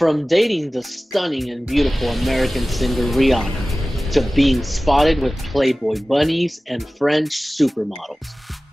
From dating the stunning and beautiful American singer Rihanna to being spotted with Playboy bunnies and French supermodels,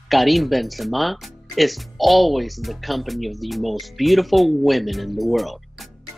Karim Benzema is always in the company of the most beautiful women in the world.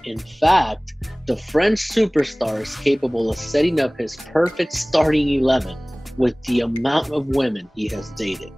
In fact, the French superstar is capable of setting up his perfect starting 11 with the amount of women he has dated.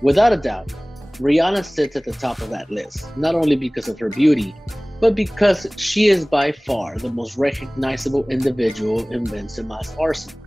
Without a doubt, Rihanna sits at the top of that list, not only because of her beauty, but because she is by far the most recognizable individual in Benzema's arsenal.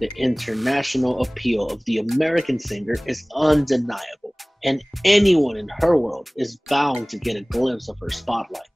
The international appeal of the American singer is undeniable, and anyone in her world is bound to get a glimpse of her spotlight.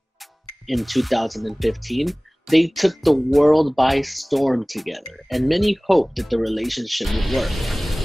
In 2015, they took the world by storm together, and many hoped that the relationship would work.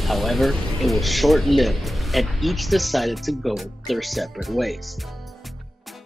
However, it was short lived and each decided to go their separate ways.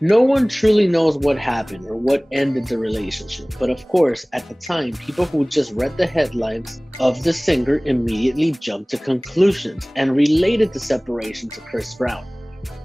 No one truly knows what happened or what ended the relationship, but of course, at the time, people who just read the headlines of the singer immediately jumped to conclusions and related the separation to Chris Brown.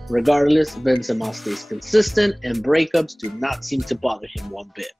Regardless, Benzema stays consistent and breakups do not seem to bother him one bit.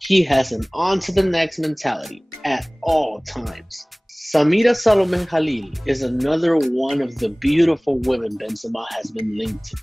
He has an on to the next mentality at all times. Samira Salomé Khalil is another one of the beautiful women Benzema has been linked to.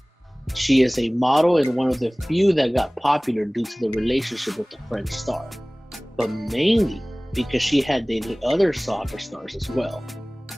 She is a model and one of the few that got popular due to the relationship with the French star, but mainly because she had dated other soccer stars as well.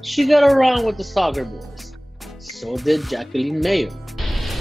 She got around with the soccer boys. So did Jacqueline Mayo,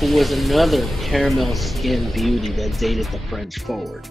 who was another caramel skinned beauty that dated the French forward.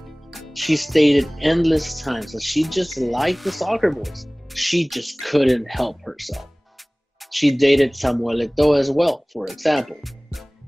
She stated endless times that she just liked the soccer boys she just couldn't help herself. She dated Samuel Eto'o as well, for example.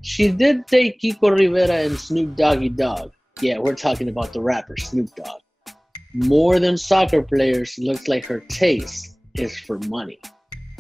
She did date Kiko Rivera and Snoop Doggy Dogg. Yeah, we're talking about the rapper Snoop Dogg. More than soccer players, looks like her taste is for money.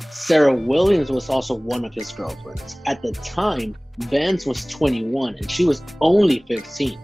Sarah Williams was also one of his girlfriends. At the time, Benz was 21 and she was only 15.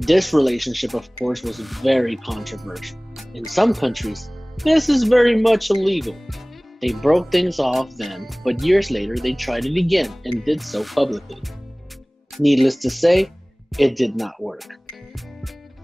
This relationship, of course, was very controversial. In some countries, this is very much illegal. They broke things off then, but years later they tried it again and did so publicly. Needless to say, it did not work.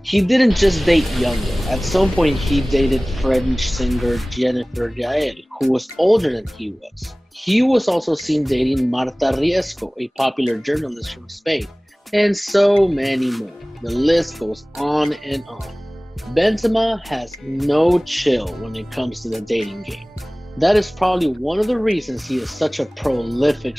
He didn't just date younger. At some point, he dated French singer Jennifer Gael, who was older than he was. He was also seen dating Marta Riesco, a popular journalist from Spain, and so many more. The list goes on and on. Benzema has no chill when it comes to the dating game. That is probably one of the reasons he is such a prolific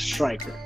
striker.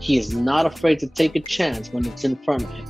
He is not afraid to take a chance when it's in front of him.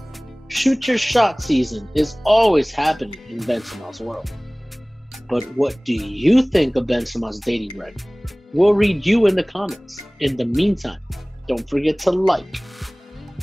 Shoot your shot season is always happening in Benzema's world. But what do you think of Benzema's dating record? We'll read you in the comments. In the meantime, don't forget to like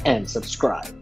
and subscribe.